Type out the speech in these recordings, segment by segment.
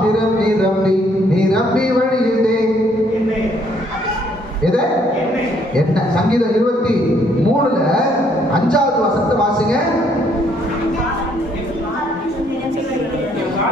வசனம் சொல்லி கொடுக்குதுன்னா என் பாத்திரம் நீ ரம்பி நீ ரம்பி வழியுதே எதை? என்ன? சங்கீதம் இருபத்தி மூணுல அஞ்சாவது வசனத்தை வாசிங்க.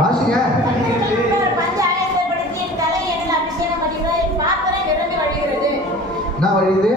வாசிங்க. நிரம்பி என்ன வழியுது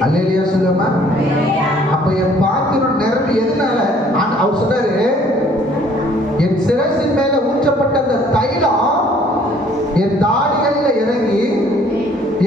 அல்லையா சொல்லுமா அப்ப என் பாத்திரம் நிரம்பி எதனால? அவர் சொன்னாரு என் சிரசின் மேல ஊற்றப்பட்ட அந்த தைலம் என் தாடிகளில் இறங்கி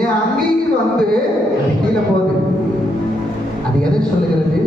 என் அங்கிக்கு வந்து கீழே போகுது. அது எதை சொல்லுகிறது?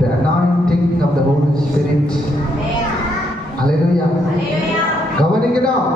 The anointing of the Holy Spirit. அல்லேலூயா கவனிக்கணும்.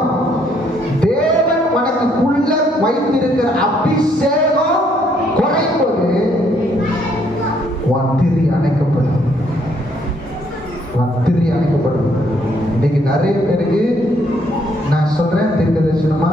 தேவன் உனக்குள்ள வைத்திருக்கிற அபிஷேகம் குறைப்பது போது உன் திரி அணைக்கப்படும் இன்னைக்கு நிறைய பேருக்கு நான் சொல்றேன் தீர்க்க தரிசனமா.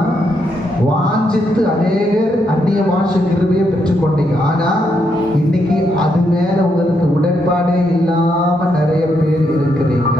வாஞ்சித்து அநேகர் அந்நிய பாஷை கிருபையை பெற்றுக்கொண்டீங்க. ஆனா இன்னைக்கு அது மேல உங்களுக்கு உடன்பாடே இல்லாம நிறைய பேர் இருக்கிறீங்க.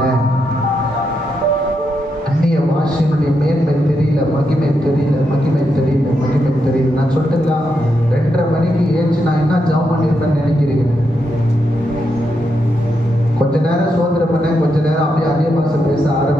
அந்நிய பாஷையினுடைய மேன்மை தெரியல மகிமை தெரியல மகிமை தெரியல மகிமை தெரியல. நான் சொல்லிட்டுங்களா ரெண்டரை மணிக்கு ஏச்சு நான் என்ன ஜாம் பண்ணியிருப்பேன்னு நினைக்கிறீங்க?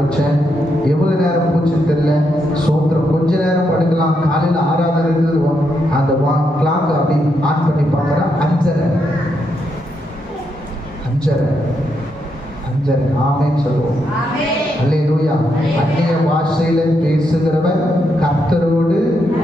பேச ஆரம்பிச்சேன். எவ்வளவு நேரம் போச்சுன்னு தெரியல. சோத்திரம் கொஞ்ச நேரம் படுக்கலாம். காலையில ஆறாவது இருந்தது அந்த கிளாக் அப்படி ஆன் பண்ணி பார்க்குறேன். அஞ்சரை. அஞ்சரை. அஞ்சரை. ஆமேன்னு சொல்லுவோம். அல்லேலூயா. அந்நிய பாஷையில பேசுகிறவன் கர்த்தரோடு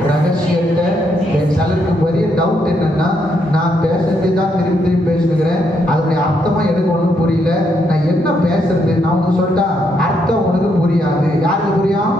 ரகசியத்தை என் சிலருக்கு பெரிய டவுட் என்னன்னா நான் பேசுறது தான் திரும்பி திரும்பி பேசுகிறேன். அதனுடைய அர்த்தமா எனக்கு ஒன்றும் புரியல. நான் என்ன பேசுறது? நான் உனக்கு சொல்லிட்டா? அர்த்தம் உனக்கு புரியாது. யாருக்கு புரியும்?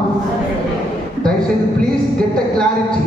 தயவுசெய்து ப்ளீஸ் கெட் அ கிளாரிட்டி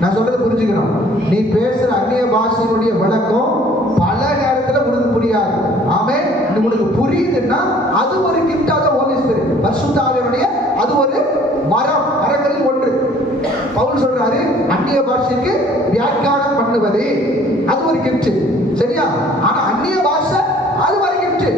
நான் சொல்றது புரிஞ்சுக்கிறோம் நீ பேசுற அந்நிய பாஷையினுடைய விளக்கம் பல நேரத்துல உனக்கு புரியாது. ஆமே உனக்கு புரியுதுன்னா அது ஒரு கிஃப்டாக ஹோலி ஸ்பிரிட் பரிசுத்தாவியனுடைய அது ஒரு மரம் மரங்களில் ஒன்று. பவுல் சொல்றாரு அந்நிய பாஷைக்கு வியாக்கியானம் பண்ணுவது அது ஒரு கிஃப்ட் சரியா? ஆனா அந்நிய பாஷை அது ஒரு கிஃப்ட்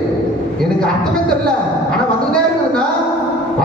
எனக்கு அர்த்தமே தெரியல.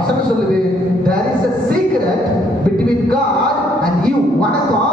வசனம் சொல்லுது there is a secret between God and you. உனக்கும்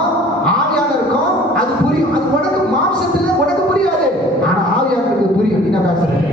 ஆவியானருக்கும் அது புரியும். அது உனக்கு மாம்சத்துல உனக்கு புரியாது. ஆனா ஆவியானருக்கு புரியும். என்ன பேசுறேன்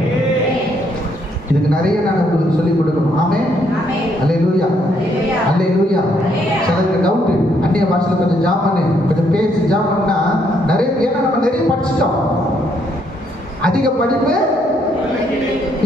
இதுக்கு நிறைய நான் உங்களுக்கு சொல்லிக் கொடுக்கணும். ஆமே அல்லேலூயா. அல்லேலூயா. சிலருக்கு டவுட் அந்நிய பாஷையில கொஞ்சம் ஜாம் பண்ணு. கொஞ்சம் பேசி ஜாம் பண்ணா நிறைய ஏன்னா நம்ம நிறைய படிச்சிட்டோம். அதிக படிப்பு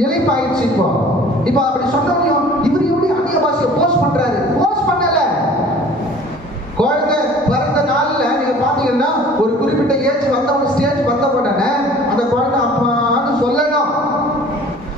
இலைப்பாயிடுச்சு இப்போ. இப்போ அப்படி அந்நிய ஃபோர்ஸ் பண்றாரு. ஃபோர்ஸ் பண்ணல. குழந்தை பிறந்த நாள்ல நீங்க பாத்தீங்கன்னா ஒரு குறிப்பிட்ட ஏஜ் வந்த ஸ்டேஜ் வந்த உடனே அந்த குழந்தை அப்பான்னு சொல்லணும்.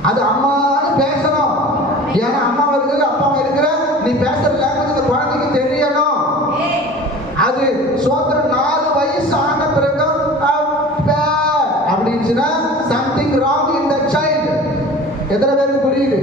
அது அம்மான்னு பேசணும். ஏன்னா அம்மா இருக்கிற அப்பா இருக்கிற நீ பேசுற லாங்குவேஜ் அந்த குழந்தைக்கு தெரியணும். அது சோத்திர நாலு வயசு ஆன பிறகு அப்பா அப்படின்னுச்சுன்னா something wrong in the child எத்தனை பேருக்கு புரியுது?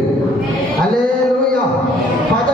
அலே லூயா வயசுல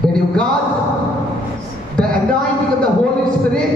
when you got the anointing of the Holy Spirit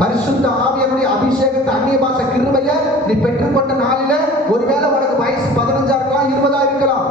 பரிசுத்த ஆவியனுடைய அபிஷேகத்தை அந்நிய பாஷை கிருபைய நீ பெற்றுக்கொண்ட நாளில ஒருவேளை உனக்கு வயசு பதினஞ்சா இருக்கலாம் இருபதா இருக்கலாம்.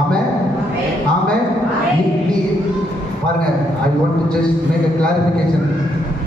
ஆமே ஆமே நீ பாருங்க I want to just make a clarification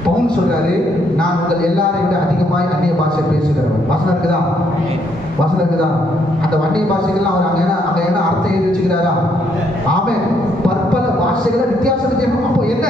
பவுன் சொல்றாரு நான் உங்கள் எல்லாரை விட அதிகமாய் அந்நிய பாஷை பேசுகிறவன் வசனம் இருக்குதா? வசனம் இருக்குதா? அந்த வண்டிய பாஷைகள்லாம் அவர் அங்க என்ன அங்க என்ன அர்த்தம் எழுதி வச்சுக்கிறாரா? ஆமே பற்பல பாஷைகளை வித்தியாசம் வித்தியாசம் அப்போ என்ன?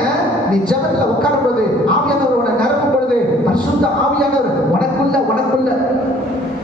நீ ஜபத்துல உட்காரும் பொழுது ஆவியானவர் உன்னை நிரப்பும் பொழுது பரிசுத்த ஆவியானவர் உனக்குள்ள உனக்குள்ள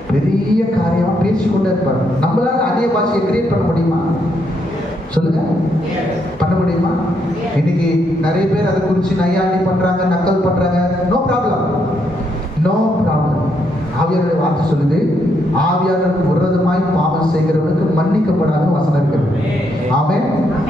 பெரிய காரியமா பேசிக்கொண்டே இருப்பார். நம்மளால அந்நிய பாஷையை கிரியேட் பண்ண முடியுமா? சொல்லுங்க. பண்ண முடியுமா? இன்னைக்கு நிறைய பேர் அதை குறிச்சு நையாண்டி பண்றாங்க நக்கல் பண்றாங்க? நோ ப்ராப்ளம் நோ ப்ராப்ளம் ஆவியாருடைய வார்த்தை சொல்லுது ஆவியானருக்கு விரோதமாய் பாவம் செய்கிறவனுக்கு மன்னிக்கப்படாத வசனம் இருக்கிறது ஆமே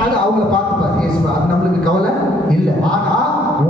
அது அவங்கள பார்த்துப்பார். இயேசுவா அது நம்மளுக்கு கவலை இல்லை. ஆனா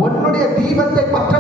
உன்னுடைய தீபத்தை பற்ற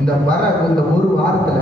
இந்த வர இந்த ஒரு வாரத்துல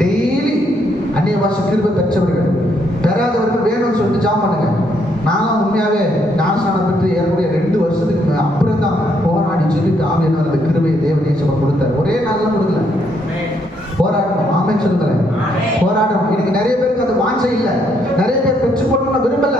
டெய்லி அந்நிய பாஷை கிருபை பெற்றவர்கள் பெறாதவர்கள் வேணும்னு சொல்லிட்டு ஜாம் பண்ணுங்க. நானும் உண்மையாவே ஞானஸ்தானம் பெற்று ஏறக்கூடிய ரெண்டு வருஷத்துக்கு அப்புறம் தான் போராடி சொல்லிட்டு ஆவியானவர் அந்த கிருபையை தேவன் இயேசுவர் கொடுத்தார். ஒரே நாள்ல கொடுக்கல. போராடணும். ஆமே சொல்லுங்களேன். போராடணும். இன்னைக்கு நிறைய பேருக்கு அது வாஞ்சை இல்ல. நிறைய பேர் பெற்றுக்கொள்ளணும்னு விரும்பல.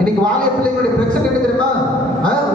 இன்னைக்கு வாலிய பிள்ளைகளுடைய பிரச்சனை என்ன தெரியுமா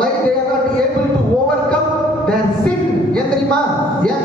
why they are not able to overcome their sin ஏன் தெரியுமா ஏன்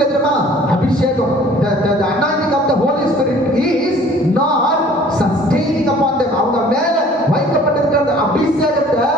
மேற்கொள்ள தெரியுமா? அபிஷேகம். The the the anointing of the holy spirit is not sustaining upon them. அவங்க மேல வைக்கப்பட்டிருக்கிற அந்த அபிஷேகத்தை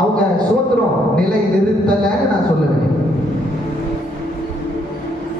அவங்க சோத்திரம் நிலை நிறுத்தலைன்னு நான் சொல்லுவேன்.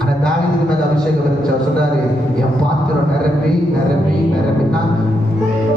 ஆனா தாவீதுக்கு மேல அபிஷேகம் இருந்துச்சு. அவர் சொல்றாரு என் பாத்திரம் நிரம்பி நிரம்பி நிரம்பி நான்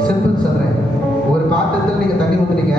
சிம்பிள் சொல்றேன். ஒரு பாத்திரத்தில் நீங்க தண்ணி ஊத்துறீங்க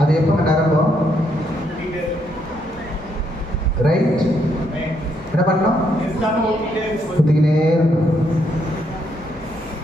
அது எப்பங்க நிரம்பும். ரைட் என்ன பண்ணணும்? குத்திக்கிட்டே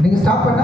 நீங்க ஸ்டாப் பண்ண?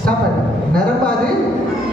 ஸ்டாப் பண்ண. நிரம்பாது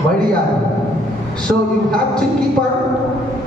வழியாது. So you have to keep on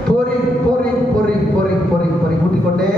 pouring pouring pouring pouring pouring pouring ஊட்டிக்கொண்டே.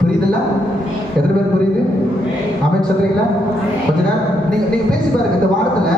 புரியுதுல்ல எத்தனை பேர் புரியுது? அமைச்சு சொல்றீங்களா? கொஞ்ச நேரம். நீங்க நீங்க பேசி பாருங்க. இந்த வாரத்துல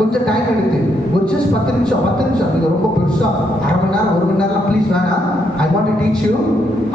கொஞ்சம் டைம் எடுத்து ஒரு ஜஸ்ட் பத்து நிமிஷம் பத்து நிமிஷம். நீங்க ரொம்ப பெருசா அரை மணி நேரம் ஒரு மணி நேரம் ப்ளீஸ் வேணாம். I want to teach you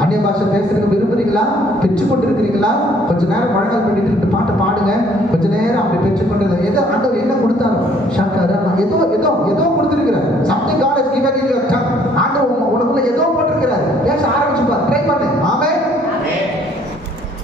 அந்நிய பாஷை பேசுறதுக்கு விரும்புறீங்களா? பெற்றுக்கொண்டு இருக்கிறீங்களா கொஞ்ச நேரம் முழங்கால் பண்ணிட்டு பாட்டு பாடுங்க. கொஞ்ச நேரம் அப்படி பெற்றுக்கொண்டு இருங்க. ஏதோ ஆண்டவர் என்ன கொடுத்தாரோ? ஷாக்காரா? ஏதோ ஏதோ ஏதோ கொடுத்துருக்கிறார். Something God is given in your tongue. ஆண்டவர் உனக்குள்ள ஏதோ போட்டிருக்கிறார். பேச ஆரம்பிச்சு பாரு ட்ரை பண்ணு ஆமே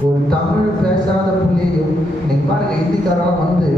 ஒரு தமிழ் பேசாத பிள்ளையும் நீங்க பாருங்க ஹிந்திக்காரெல்லாம் வந்து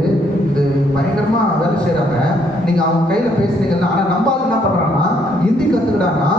இந்த பயங்கரமா வேலை செய்றாங்க. நீங்க அவங்க கையில பேசுனீங்கன்னா ஆனா நம்ம ஆளு என்ன பண்றான்னா ஹிந்தி கத்துக்கிறான்னா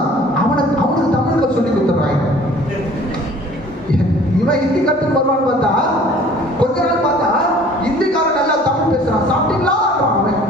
அவனுக்கு அவனுக்கு தமிழ் கத்து சொல்லி கொடுத்துட்றாங்க இவன் ஹிந்தி கற்றுக்கு வருவான்னு பார்த்தா கொஞ்ச நாள் பார்த்தா ஹிந்திக்காரன் நல்லா தமிழ் பேசுறான். சாப்பிட்டீங்களா? அவன்.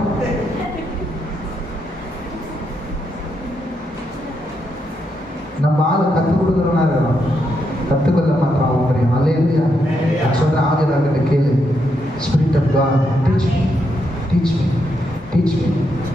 நம்ம ஆளு கற்றுக் கொடுக்குறவனா இருக்கலாம் கற்றுக்கொள்ள மாட்டான் அவன் அலையிலையா நான் சொல்கிறேன் ஆதிராகிட்ட கேளு. Spirit of God teach me teach me teach me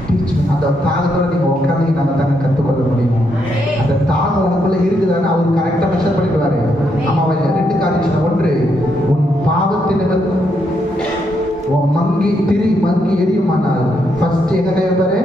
teach me அந்த தாகத்தில் நீங்கள் உட்காந்தீங்கன்னா தானே கற்றுக்கொள்ள முடியும்? அந்த தாகம் உனக்குள்ள இருக்குதானே அவர் கரெக்டாக மெஷர் பண்ணிடுவாரு அம்மாவை காரியம் ஒன்று உன் பாவத்தின் நிமித்தம் உன் மங்கி திரி மங்கி எரியுமானால் ஃபர்ஸ்ட் எங்க கையப்பாரு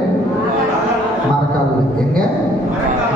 மரக்கால் எங்க?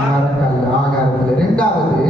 மரக்கால் ஆகாரத்தில். ரெண்டாவது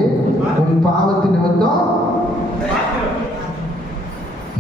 உன் பாவத்தின் நிமித்தம்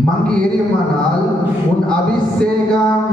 மங்கி எரியுமானால் உன் அபிஷேகம்.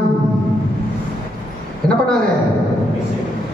என்ன பண்ணாரு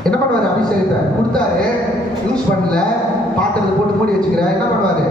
என்ன பண்ணுவாரு? அபிஷேகத்தை கொடுத்தாரு. யூஸ் பண்ணல. பாத்திரத்தை போட்டு மூடி வச்சுக்கிற என்ன பண்ணுவாரு?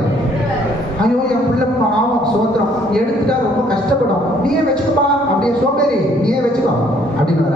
ஐயோ என் பிள்ளை பாவம் சோத்திரம். எடுத்துட்டா ரொம்ப கஷ்டப்படும். நீயே வச்சுக்கப்பா. அப்படியே சோம்பேறி. நீயே வச்சுக்கோ. அப்படின்னு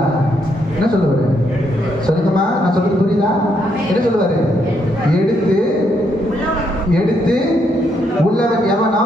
என்ன சொல்லுவாரு? சொல்லுங்கம்மா நான் சொல்றது புரியுதா? என்ன சொல்லுவாரு? எடுத்து எடுத்து உள்ளவன் எவனோ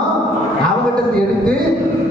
அவங்கிட்ட எடுத்து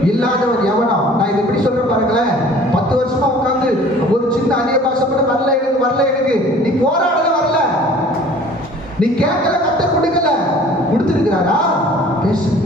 இல்லாதவன் எவனோ. நான் இது எப்படி சொல்றேன் பாருங்களேன். பத்து வருஷமா உட்காந்து ஒரு சின்ன அந்நிய பாஷை கூட வரல எனக்கு வரல எனக்கு. நீ போராடல வரல. நீ கேட்கல கத்த கொடுக்கல.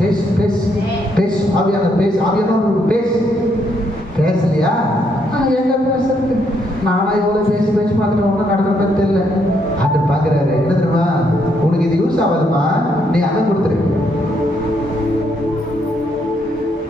பேசு பேசு பேசு. ஆவியான பேசு ஆவியான பேசு? பேசலையா? எங்க பேசுறது? நானா எவ்வளவு பேசி பேசி பார்த்துட்டு ஒன்றும் நடக்கிற மாதிரி தெரியல. அது பார்க்குறாரு என்ன தெரியுமா? உனக்கு இது யூஸ் ஆகாதுமா? நீ அதை கொடுத்துரு.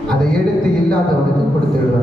அதை எடுத்து இல்லாதவனுக்கு கொடுத்து